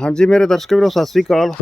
ਹਾਂਜੀ ਮੇਰੇ ਦਰਸ਼ਕ ਵੀਰੋ, ਸਤਿ ਸ੍ਰੀ ਅਕਾਲ।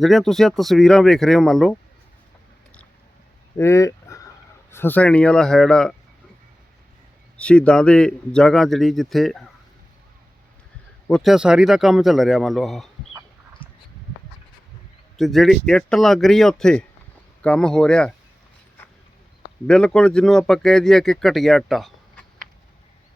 ਜਿਹੜੀਆਂ ਤੁਸੀਂ ਆ ਤਸਵੀਰਾਂ ਵੇਖ ਰਹੇ ਹੋ, ਮੰਨ ਲਓ, ਇਹ ਹਸੈਣੀ ਵਾਲਾ ਹੈਡ ਸ਼ਹੀਦਾਂ ਦੇ ਜਗ੍ਹਾ ਜਿਹੜੀ ਜਿੱਥੇ ਉੱਥੇ ਸਾਰੀ ਦਾ ਕੰਮ ਚੱਲ ਰਿਹਾ, ਮੰਨ ਲਓ ਆਹ। ਤੇ ਜਿਹੜੀ ਇੱਟ ਲੱਗ ਰਹੀ ਆ ਉੱਥੇ, ਕੰਮ ਹੋ ਰਿਹਾ। ਬਿਲਕੁਲ ਜਿਹਨੂੰ ਆਪਾਂ ਕਹਿ ਦਈਏ ਕਿ ਘਟੀਆ ਇੱਟਾ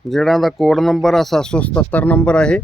ਜਿਹੜਾ ਦਾ ਕੋਡ ਨੰਬਰ ਆ 777 ਨੰਬਰ ਆ ਇਹ।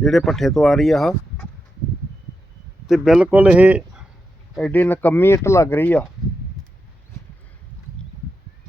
ਜਿਹੜੇ ਪੱਠੇ ਤੋਂ ਆ ਰਹੀ ਆ ਆਹ। ਤੇ ਬਿਲਕੁਲ ਇਹ ਐਡੀ ਨਕੰਮੀ ਇੱਟ ਲੱਗ ਰਹੀ ਆ।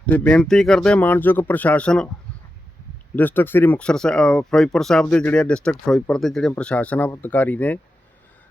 ਤੇ ਬੇਨਤੀ ਕਰਦੇ ਮਾਨਯੋਗ ਪ੍ਰਸ਼ਾਸਨ, ਡਿਸਟ੍ਰਿਕਟ ਸ੍ਰੀ ਮੁਕਤਸਰ ਸਾਹਿਬ ਫਿਰੋਜ਼ਪੁਰ ਸਾਹਿਬ ਦੇ ਜਿਹੜੇ ਡਿਸਟ੍ਰਿਕਟ ਫਿਰੋਜ਼ਪੁਰ ਦੇ ਜਿਹੜੇ ਪ੍ਰਸ਼ਾਸਨ ਅਧਿਕਾਰੀ ਨੇ,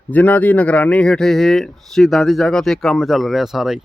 ਜਿਨ੍ਹਾਂ ਦੀ ਨਿਗਰਾਨੀ ਹੇਠ ਇਹ ਸ਼ਹੀਦਾਂ ਦੀ ਜਗ੍ਹਾ ਤੇ ਕੰਮ ਚੱਲ ਰਿਹਾ ਸਾਰਾ ਹੀ।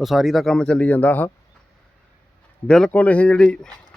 ਉਸਾਰੀ ਦਾ ਕੰਮ ਚੱਲੀ ਜਾਂਦਾ ਆ ਬਿਲਕੁਲ ਇਹ ਜਿਹੜੀ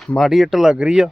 ਮਾੜੀ ਇੱਟ ਲੱਗ ਰਹੀ ਆ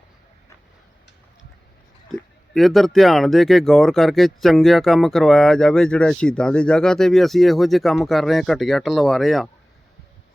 ਇਧਰ ਧਿਆਨ ਦੇ ਕੇ ਗੌਰ ਕਰਕੇ ਚੰਗਿਆ ਕੰਮ ਕਰਵਾਇਆ ਜਾਵੇ ਜਿਹੜਾ ਸ਼ਹੀਦਾਂ ਦੀ ਜਗ੍ਹਾ ਤੇ ਵੀ ਅਸੀਂ ਇਹੋ ਜਿਹੇ ਕੰਮ ਕਰ ਰਹੇ ਹਾਂ, ਘਟੀਆ ਇੱਟ ਲਵਾ ਰਹੇ ਹਾਂ।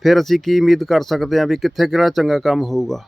ਫਿਰ ਅਸੀਂ ਕੀ ਉਮੀਦ ਕਰ ਸਕਦੇ ਹਾਂ ਵੀ ਕਿੱਥੇ ਕਿਹੜਾ ਚੰਗਾ ਕੰਮ ਹੋਊਗਾ?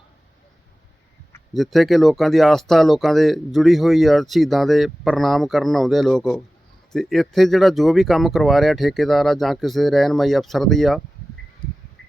ਜਿੱਥੇ ਕਿ ਲੋਕਾਂ ਦੀ ਆਸਥਾ, ਲੋਕਾਂ ਦੇ ਜੁੜੀ ਹੋਈ ਆ, ਸ਼ਹੀਦਾਂ ਦੇ ਪ੍ਰਣਾਮ ਕਰਨ ਆਉਂਦੇ ਆ ਲੋਕ। ਤੇ ਇੱਥੇ ਜਿਹੜਾ ਜੋ ਵੀ ਕੰਮ ਕਰਵਾ ਰਿਹਾ ਠੇਕੇਦਾਰ ਆ ਜਾਂ ਕਿਸੇ ਰਹਿਨਮਾਈ ਅਫਸਰ ਦੀ ਆ,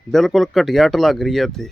ਬਿਲਕੁਲ ਘਟੀਆ ਟ ਲੱਗ ਰਹੀ ਹੈ ਇੱਥੇ।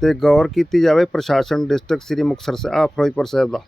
ਤੇ ਗੌਰ ਕੀਤੀ ਜਾਵੇ ਪ੍ਰਸ਼ਾਸਨ ਡਿਸਟ੍ਰਿਕਟ ਸ੍ਰੀ ਮੁਕਤਸਰ ਸਾਹਿਬ ਫਿਰੋਜ਼ਪੁਰ ਸਾਹਿਬ ਦਾ।